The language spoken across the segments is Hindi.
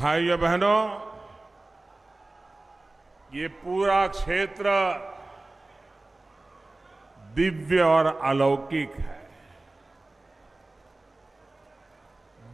भाइयों बहनों, ये पूरा क्षेत्र दिव्य और अलौकिक है।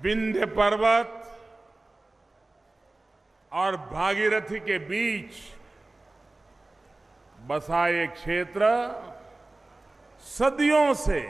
विंध्य पर्वत और भागीरथी के बीच बसा ये क्षेत्र सदियों से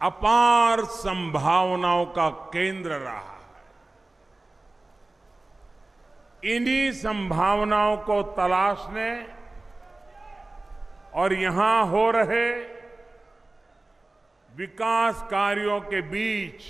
अपार संभावनाओं का केंद्र रहा है इन्हीं संभावनाओं को तलाशने और यहाँ हो रहे विकास कार्यों के बीच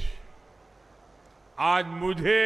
आज मुझे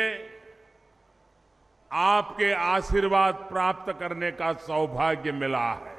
आपके आशीर्वाद प्राप्त करने का सौभाग्य मिला है।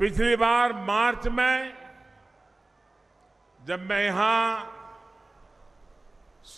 पिछली बार मार्च में जब मैं यहाँ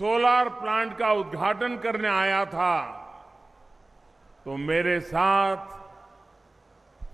सोलार प्लांट का उद्घाटन करने आया था तो मेरे साथ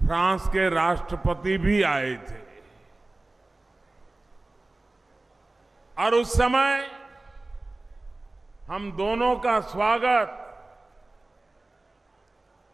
फ्रांस के राष्ट्रपति भी आए थे। और उस समय हम दोनों का स्वागत,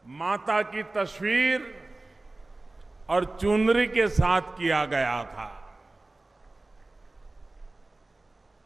माता की तस्वीर और चुनरी के साथ किया गया था।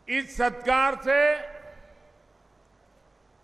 इस सत्कार से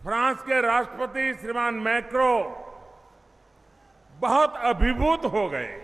फ्रांस के राष्ट्रपति श्रीमान मैक्रो बहुत अभिभूत हो गए।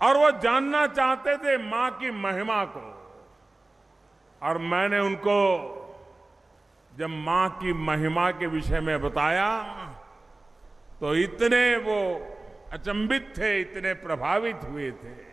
और वो जानना चाहते थे माँ की महिमा को। और मैंने उनको जब माँ की महिमा के विषय में बताया तो इतने वो अचंभित थे, इतने प्रभावित हुए थे।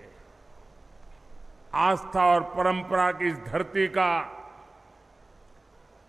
आस्था और परंपरा की इस धरती का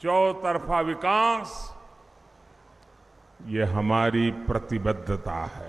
चौतरफा विकास ये हमारी प्रतिबद्धता है।